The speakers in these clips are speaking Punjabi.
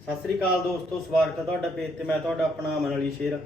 ਸਤਿ ਸ੍ਰੀ ਅਕਾਲ ਦੋਸਤੋ, ਸਵਾਗਤ ਹੈ ਤੁਹਾਡਾ ਪੇਜ ਤੇ। ਮੈਂ ਤੁਹਾਡਾ ਆਪਣਾ ਅਮਨ ਅਲੀ ਸ਼ੇਰ।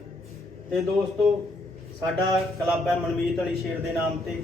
ਤੇ ਦੋਸਤੋ, ਸਾਡਾ ਕਲੱਬ ਹੈ ਮਨਮੀਤ ਅਲੀ ਸ਼ੇਰ ਦੇ ਨਾਮ ਤੇ।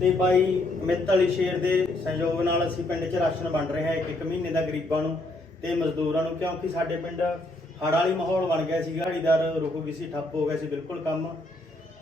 ਤੇ ਬਾਈ ਅਮਿਤ ਅਲੀ ਸ਼ੇਰ ਦੇ ਸਹਿਯੋਗ ਨਾਲ ਅਸੀਂ ਪਿੰਡ 'ਚ ਰਾਸ਼ਨ ਵੰਡ ਰਹੇ ਹਾਂ ਇੱਕ ਇੱਕ ਮਹੀਨੇ ਦਾ ਗਰੀਬਾਂ ਨੂੰ ਤੇ ਮਜ਼ਦੂਰਾਂ ਨੂੰ, ਕਿਉਂਕਿ ਸਾਡੇ ਪਿੰਡ ਹੜ੍ਹ ਵਾਲੀ ਮਾਹੌਲ ਬਣ ਗਿਆ ਸੀ ਦਿਹਾੜੀਦਾਰ ਰੁਕ ਗਈ ਸੀ, ਠੱਪ ਹੋ ਗਿਆ ਸੀ ਬਿਲਕੁਲ ਕੰਮ।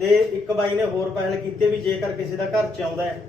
ਤੇ ਇੱਕ ਬਾਈ ਨੇ ਹੋਰ ਪਹਿਲ ਕੀਤੀ ਵੀ ਜੇਕਰ ਕਿਸੇ ਦਾ ਘਰ 'ਚ ਆਉਂਦਾ ਹੈ,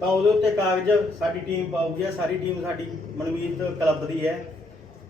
ਤਾਂ ਉਹਦੇ ਉੱਤੇ ਕਾਗਜ਼ ਸਾਡੀ ਟੀਮ ਪਾਊਗੀ। ਆ ਸਾਰੀ ਟੀਮ ਸਾਡੀ ਮਨਮੀਤ ਕਲੱਬ ਦੀ ਹੈ।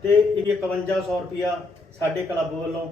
ਤੇ ਇਹ 5100 ਰੁਪਿਆ ਸਾਡੇ ਕਲੱਬ ਵੱਲੋਂ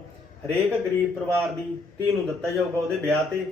ਹਰੇਕ ਗਰੀਬ ਪਰਿਵਾਰ ਦੀ ਧੀ ਨੂੰ ਦਿੱਤਾ ਜਾਊਗਾ ਉਹਦੇ ਵਿਆਹ ਤੇ।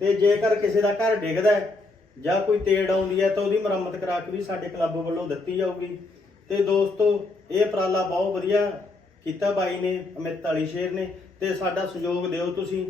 ਤੇ ਜੇਕਰ ਕਿਸੇ ਦਾ ਘਰ ਡਿੱਗਦਾ ਹੈ ਜਾਂ ਕੋਈ ਤੇੜ ਆਉਂਦੀ ਹੈ ਤਾਂ ਉਹਦੀ ਮੁਰੰਮਤ ਕਰਾ ਕੇ ਵੀ ਸਾਡੇ ਕਲੱਬ ਵੱਲੋਂ ਦਿੱਤੀ ਜਾਊਗੀ। ਤੇ ਦੋਸਤੋ ਇਹ ਉਪਰਾਲਾ ਬਹੁਤ ਵਧੀਆ ਕੀਤਾ ਬਾਈ ਨੇ ਅਮਿਤ ਵਾਲੀ ਸ਼ੇਰ ਨੇ। ਤੇ ਸਾਡਾ ਸਹਿਯੋਗ ਦਿਓ ਤੁਸੀਂ।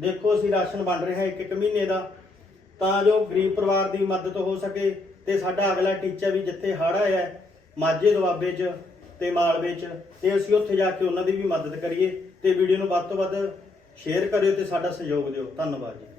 ਦੇਖੋ ਅਸੀਂ ਰਾਸ਼ਨ ਵੰਡ ਰਹੇ ਇੱਕ ਇੱਕ ਮਹੀਨੇ ਦਾ। ਤਾਂ ਜੋ ਗਰੀਬ ਪਰਿਵਾਰ ਦੀ ਮਦਦ ਹੋ ਸਕੇ ਤੇ ਸਾਡਾ ਅਗਲਾ ਟੀਚਾ ਵੀ ਜਿੱਥੇ ਹੜ੍ਹ ਆਇਆ ਹੈ, ਮਾਝੇ ਦੁਆਬੇ 'ਚ ਤੇ ਮਾਲਵੇ 'ਚ ਤੇ ਅਸੀਂ ਉੱਥੇ ਜਾ ਕੇ ਉਹਨਾਂ ਦੀ ਵੀ ਮਦਦ ਕਰੀਏ ਤੇ ਵੀਡੀਓ ਨੂੰ ਵੱਧ ਤੋਂ ਵੱਧ ਸ਼ੇਅਰ ਕਰਿਓ ਤੇ ਸਾਡਾ ਸਹਿਯੋਗ ਦਿਓ। ਧੰਨਵਾਦ ਜੀ।